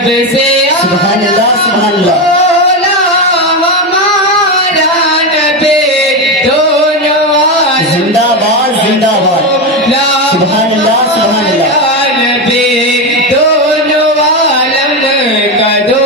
सुभालोनो शा सुाबु भला सुभाणी न बेदो आलम करो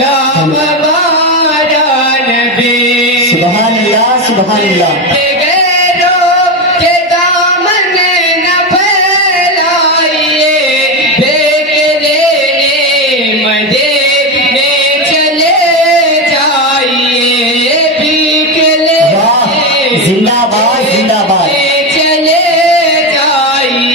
नाम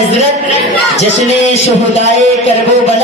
हज़रत जिसने शहदाय करबो बना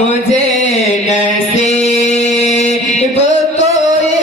मुझे नसीब कोई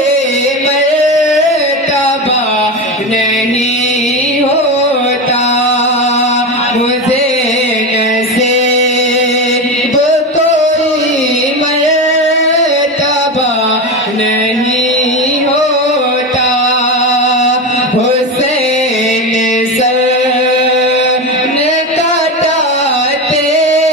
होता। मुझे